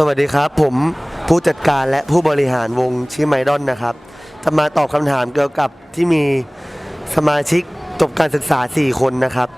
สวัสดีครับ ผมผู้จัดการและผู้บริหารวงชื่อไมดอนนะครับจะมาตอบคำถามเกี่ยวกับที่มีสมาชิกจบการศึกษา 4 คนนะครับ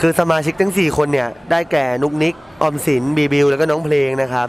คือสมาชิกทั้ง 4 คนเนี่ยได้แก่นุกนิกออมสินบีบิวแล้วก็น้องเพลงนะครับ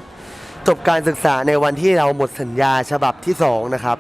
จบการศึกษาในวันที่เราหมดสัญญาฉบับที่ 2 นะครับ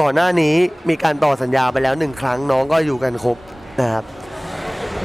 ก่อนหน้านี้มีการต่อสัญญาไปแล้วหนึ่งครั้งน้องก็อยู่กันครบนะครับ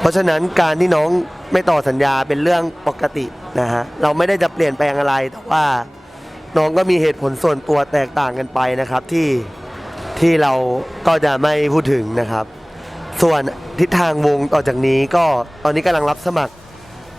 เพราะฉะนั้นการที่น้อง ไม่ต่อสัญญาเป็นเรื่องปกตินะฮะเราไม่ได้จะเปลี่ยนแปลงอะไรแต่ว่าน้องก็มีเหตุผลส่วนตัวแตกต่างกันไปนะครับที่ที่เราก็จะไม่พูดถึงนะครับ ส่วนทิศทางวงต่อจากนี้ก็ตอนนี้กำลังรับสมัคร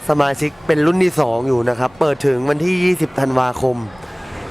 สมาชิกเป็นรุ่นที่ 2 อยู่นะครับ เปิดถึงวันที่ 20 ธันวาคม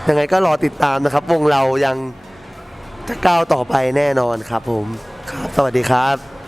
ยังไงก็รอติดตามนะครับ วงเรายังจะก้าวต่อไปแน่นอนครับผมครับ สวัสดีครับ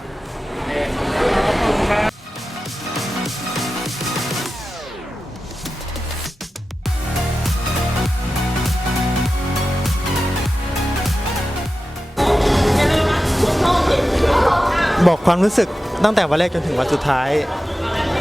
บอกความรู้สึกตั้งแต่วันแรกจนถึงวันสุดท้าย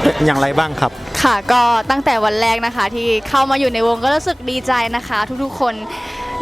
เป็นอย่างไรบ้างครับ ค่ะก็ตั้งแต่วันแรกนะคะ ที่เข้ามาอยู่ในวงก็รู้สึกดีใจนะคะ ทุกๆคน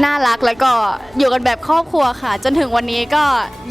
น่ารักแล้วก็อยู่กันแบบครอบครัวค่ะ จนถึงวันนี้ก็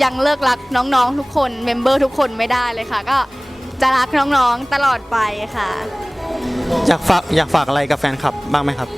ยังเลิกรักน้องๆ ทุกคนเมมเบอร์ทุกคนไม่ได้เลยค่ะ ก็จะรักน้องๆตลอดไปค่ะ อยากฝากอยากฝากอะไรกับแฟนคลับบ้างไหมครับ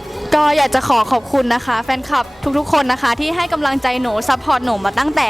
ก็อยากจะขอขอบคุณนะคะ แฟนคลับทุกๆ คนนะคะ ที่ให้กำลังใจหนูซัพพอร์ตหนูมาตั้งแต่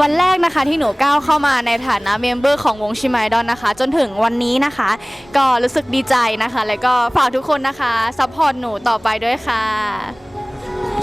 วันแรกนะคะที่หนูก้าวเข้ามาในฐานะเมมเบอร์ของวงชิมายดอนนะคะ จนถึงวันนี้นะคะ ก็รู้สึกดีใจนะคะ แล้วก็ฝากทุกคนนะคะซัพพอร์ตหนูต่อไปด้วยค่ะ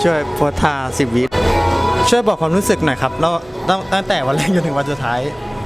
ช่วยโพสท่าสิบวิช่วยบอกความรู้สึกหน่อยครับแล้วตั้งตั้งแต่วันแรกจนถึงวันสุดท้าย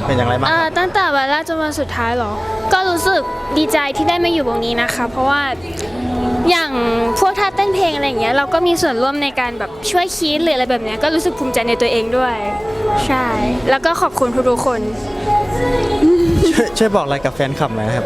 เป็นอย่างไรบ้างคอ่ารับตั้งแต่วันแรกจนวันสุดท้ายเหรอ ก็รู้สึกดีใจที่ได้มาอยู่วงนี้นะคะ เพราะว่า อย่างพวกท่าเต้นเพลงอะไรอย่างเงี้ยเราก็มีส่วนร่วมในการแบบช่วยคิดหรืออะไรแบบเนี้ยก็รู้สึกภูมิใจในตัวเองด้วย ใช่ แล้วก็ขอบคุณทุกๆคนช่วยช่วยบอกอะไรกับแฟนคลับหน่อยนะครับ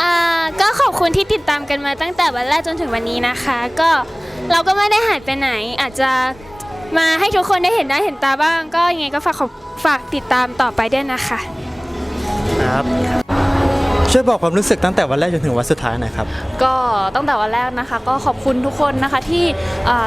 อ่าก็ขอบคุณที่ติดตามกันมาตั้งแต่วันแรกจนถึงวันนี้นะคะ ก็เราก็ไม่ได้หายไปไหน อาจจะมาให้ทุกคนได้เห็นหน้าเห็นตาบ้าง ก็ยังไงก็ฝากขอบฝากติดตามต่อไปด้วยนะคะ ครับ ช่วยบอกความรู้สึกตั้งแต่วันแรกจนถึงวันสุดท้ายหน่อยครับ ก็ตั้งแต่วันแรกนะคะ ก็ขอบคุณทุกคนนะคะที่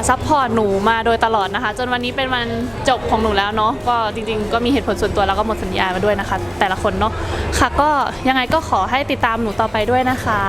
ซัพพอร์ตหนูมาโดยตลอดนะคะ จนวันนี้เป็นวันจบของหนูแล้วเนาะก็จริงๆ ก็มีเหตุผลส่วนตัวแล้วก็หมดสัญญามาด้วยนะคะ แต่ละคนเนาะค่ะก็ยังไงก็ขอให้ติดตามหนูต่อไปด้วยนะคะ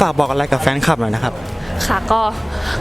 ฝากบอกอะไรกับแฟนคลับหน่อยนะครับค่ะก็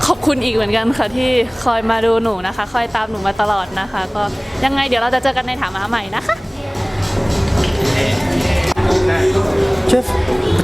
ขอบคุณอีกเหมือนกันค่ะที่คอยมาดูหนูนะคะ คอยตามหนูมาตลอดนะคะ ก็ยังไงเดี๋ยวเราจะเจอกันในถามหาใหม่นะคะ ช่วย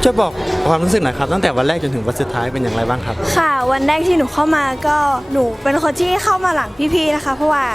ช่วยบอกความรู้สึกหน่อยครับตั้งแต่วันแรกจนถึงวันสุดท้ายเป็นอย่างไรบ้างครับ ค่ะ วันแรกที่หนูเข้ามาก็หนูเป็นคนที่เข้ามาหลังพี่ๆนะคะ เพราะว่า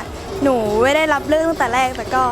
หนูไม่ได้รับเรื่องตั้งแต่แรกแต่ก็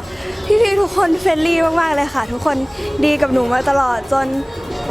พี่ๆทุกคนเฟรนลี่มากๆเลยค่ะ ทุกคนดีกับหนูมาตลอดจน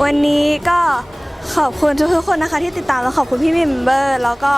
วันนี้ก็ขอบคุณทุกๆคนนะคะ ที่ติดตามแล้วขอบคุณพี่เมมเบอร์แล้วก็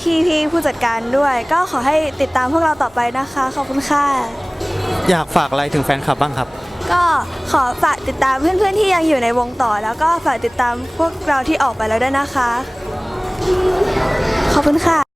พี่ๆผู้จัดการด้วย ก็ขอให้ติดตามพวกเราต่อไปนะคะขอบคุณค่ะอยากฝากอะไรถึงแฟนคลับบ้างครับ ก็ขอฝากติดตามเพื่อนๆที่ยังอยู่ในวงต่อ แล้วก็ฝากติดตามพวกเราที่ออกไปแล้วด้วยนะคะ ขอบคุณค่ะ